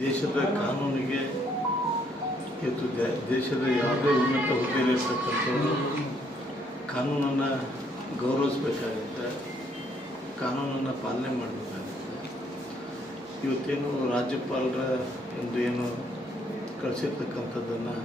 ದೇಶದ ಕಾನೂನಿಗೆ ಇವತ್ತು ದೇಶದ ಯಾವುದೇ ಉನ್ನತ ಹುದ್ದೆಯಲ್ಲಿರ್ತಕ್ಕಂಥವ್ರು ಕಾನೂನನ್ನು ಗೌರವಿಸ್ಬೇಕಾಗುತ್ತೆ, ಕಾನೂನನ್ನು ಪಾಲನೆ ಮಾಡಬೇಕಾಗುತ್ತೆ. ಇವತ್ತೇನು ರಾಜ್ಯಪಾಲರ ಒಂದು ಏನು ಕಳಿಸಿರ್ತಕ್ಕಂಥದ್ದನ್ನು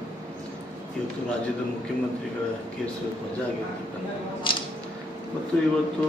ಇವತ್ತು ರಾಜ್ಯದ ಮುಖ್ಯಮಂತ್ರಿಗಳ ಕೇಸು ವಜಾ ಆಗಿರ್ತಕ್ಕಂಥದ್ದು. ಮತ್ತು ಇವತ್ತು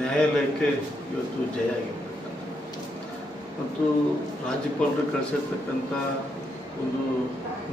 ನ್ಯಾಯಾಲಯಕ್ಕೆ ಇವತ್ತು ಜಯ ಆಗಿರ್ತಕ್ಕಂಥದ್ದು. ಮತ್ತು ರಾಜ್ಯಪಾಲರು ಕಳಿಸಿರ್ತಕ್ಕಂಥ ಒಂದು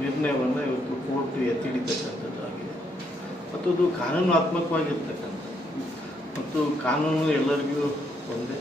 ನಿರ್ಣಯವನ್ನು ಇವತ್ತು ಕೋರ್ಟ್ ಎತ್ತಿ ಹಿಡಿತಕ್ಕಂಥದ್ದು ಆಗಿದೆ. ಮತ್ತು ಅದು ಕಾನೂನಾತ್ಮಕವಾಗಿರ್ತಕ್ಕಂಥ, ಮತ್ತು ಕಾನೂನು ಎಲ್ಲರಿಗೂ ಒಂದೇ.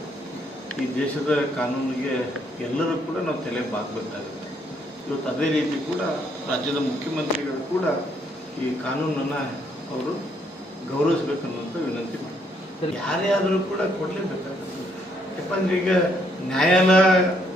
ಈ ದೇಶದ ಕಾನೂನಿಗೆ ಎಲ್ಲರೂ ಕೂಡ ನಾವು ತಲೆ ಬಾಗಬೇಕಾಗುತ್ತೆ. ಇವತ್ತು ಅದೇ ರೀತಿ ಕೂಡ ರಾಜ್ಯದ ಮುಖ್ಯಮಂತ್ರಿಗಳು ಕೂಡ ಈ ಕಾನೂನನ್ನು ಅವರು ಗೌರವಿಸ್ಬೇಕನ್ನುವಂಥ ವಿನಂತಿ ಮಾಡ್ತಾರೆ. ಯಾರೇ ಆದರೂ ಕೂಡ ಕೊಡಲೇಬೇಕಾಗುತ್ತೆ. ಯಾಕಂದ್ರೆ ಈಗ ನ್ಯಾಯಾಲಯ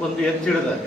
ಒಂದು ಎತ್ತಿಡಿದಾಗ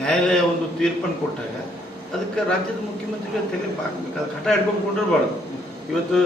ನ್ಯಾಯಾಲಯ ಒಂದು ತೀರ್ಪನ್ನು ಕೊಟ್ಟಾಗ ಅದಕ್ಕೆ ರಾಜ್ಯದ ಮುಖ್ಯಮಂತ್ರಿಗಳು ತಲೆ ಬಾಗಬೇಕು. ಅದು ಹಠ ಹಿಡ್ಕೊಂಡು ಇವತ್ತು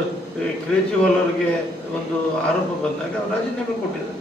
ಕೇಜ್ರಿವಾಲ್ ಅವರಿಗೆ ಒಂದು ಆರೋಪ ಬಂದಾಗ ಅವ್ರು ರಾಜೀನಾಮೆ ಕೊಟ್ಟಿದ್ದಾರೆ.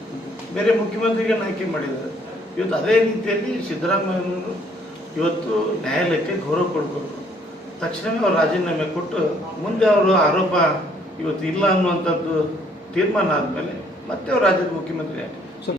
ಬೇರೆ ಮುಖ್ಯಮಂತ್ರಿಗಳನ್ನ ಆಯ್ಕೆ ಮಾಡಿದ್ದಾರೆ. ಇವತ್ತು ಅದೇ ರೀತಿಯಲ್ಲಿ ಸಿದ್ದರಾಮಯ್ಯನವರು ಇವತ್ತು ನ್ಯಾಯಾಲಯಕ್ಕೆ ಗೌರವ ಕೊಡಬೇಕು. ತಕ್ಷಣವೇ ಅವ್ರು ರಾಜೀನಾಮೆ ಕೊಟ್ಟು ಮುಂದೆ ಅವರು ಆರೋಪ ಇವತ್ತು ಇಲ್ಲ ಅನ್ನುವಂಥದ್ದು ತೀರ್ಮಾನ ಆದಮೇಲೆ ಮತ್ತೆ ಅವ್ರು ರಾಜ್ಯದ ಮುಖ್ಯಮಂತ್ರಿ ಆಗಿ